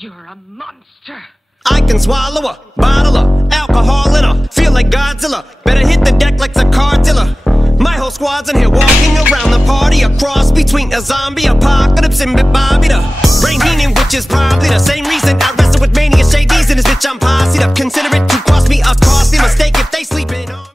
You're a monster. I can swallow a bottle of alcohol in her. Feel like Godzilla. Better hit the deck like the car dealer. My whole squad's in here walking around the party. A cross between a zombie apocalypse and Bobby the Brain Heenan, which is probably the same reason I wrestle with mania shades And this bitch. I'm posse up. Consider it to cost me a costly mistake if they sleep sleeping on.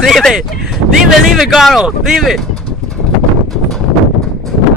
Leave it! Leave it, leave it, Carl! Leave it!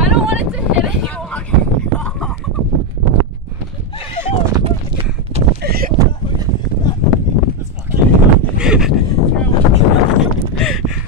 I don't want it to hit anyone.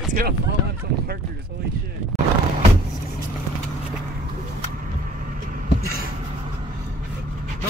It's gonna fall on some markers. Holy shit.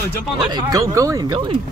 No, jump on that car. Go, bro. go in, go in.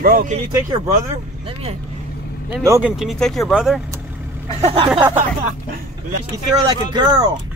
Bro, can you take your brother? Let me, let me. Logan, can you take your brother? you throw her like a girl.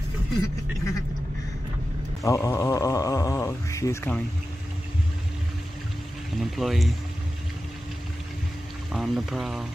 Oh, oh, oh, oh, oh, oh, she is coming. An employee. On the prowl.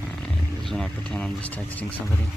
Alright, this is when I pretend I'm just texting somebody.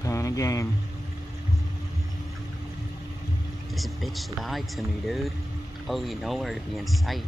Playing a, game. This bitch lied to me, dude. Totally nowhere to be in sight.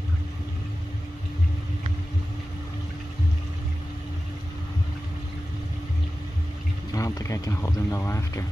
I don't think I can hold in the laughter.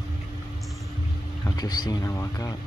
After seeing her walk up.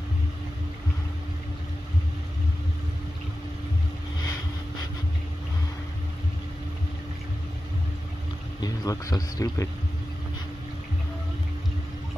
You just look so stupid.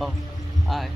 Oh, hi.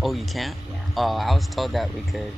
Oh, you can't? Oh, I was told that we could.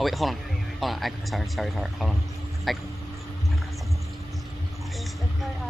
Oh wait, hold on, hold on. I, sorry, sorry, sorry. Hold on. I.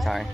Sorry.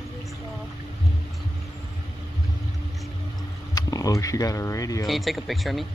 Oh, she got a radio. Can you take a picture of me?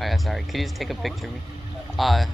Alright, sorry. Could you just take a picture of me? Uh.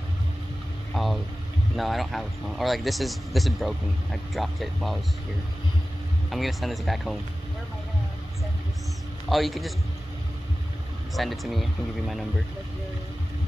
Oh. No, I don't have a phone. Or like this is this is broken. I dropped it while I was here. I'm gonna send this back home. Where am I gonna send this? Oh, you can just send it to me. I can give you my number.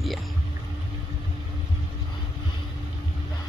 Yeah.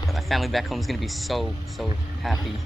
Yeah, My family back home is gonna be so so happy.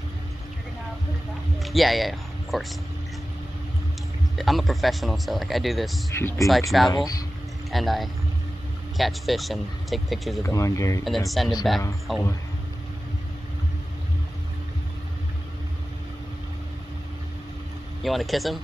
You're gonna put it back there. Yeah, yeah, yeah, of course. I'm a professional, so like I do this. She's so I travel nice. and I catch fish and take pictures of them. On, Gary. and then send them back home. You want to kiss him?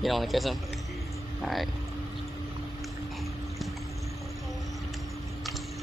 You don't want to kiss him? All right.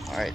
All right.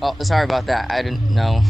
Oh, sorry about that. I didn't know.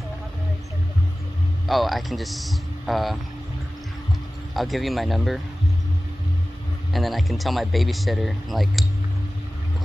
So how do I send it? Oh, I can just uh I'll give you my number and then I can tell my babysitter like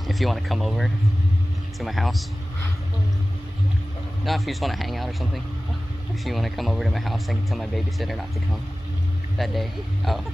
if you want to come over to my house. No, if you just want to hang out or something. If you want to come over to my house, I can tell my babysitter not to come that day. Oh.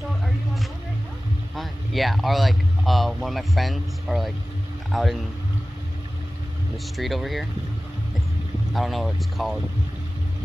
So are you on one right now? Uh, yeah, or like uh, one of my friends, are like out in the street over here. I don't know what it's called.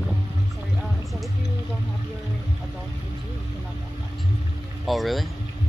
Uh, sorry. Uh, so if you don't have your adult with you, you cannot on that. Oh, really?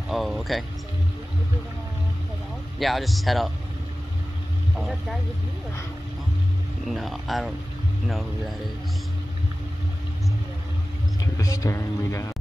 Oh, okay. So if if you're gonna head out, Yeah, I'll just head up. is Oh, that guy with you or not? no, I don't know who that is. She was staring me down.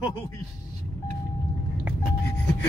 Holy shit.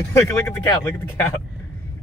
look, look at the cap, look at the cap.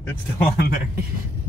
It's still on there.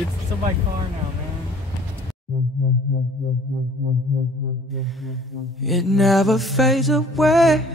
It's in my car now, man. It never fades away.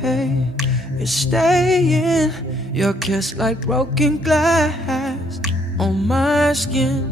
It's staying. Your kiss like broken glass on my skin.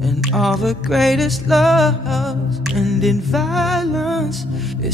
And all the greatest loves end in violence.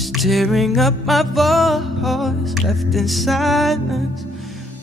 It's tearing up my voice, left in silence.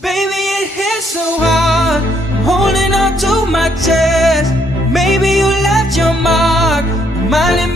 Baby, it hits so hard. I'm holding on to my chest. Maybe you left your mark, reminding.